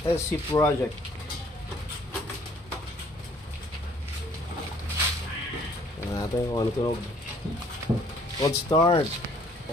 SC Project. Tingnan natin kung ano tunog. Cold start.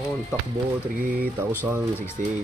On takbo 3068.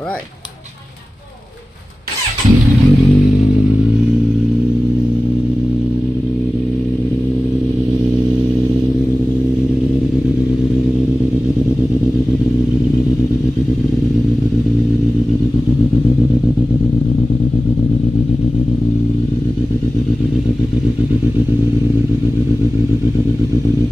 Alright.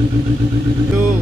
Two.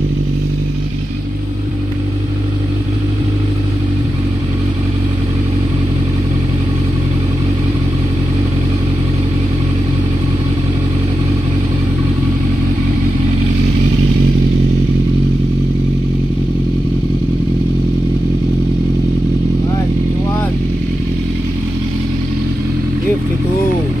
gitu.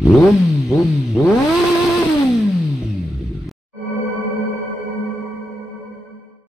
Boom, boom, boom.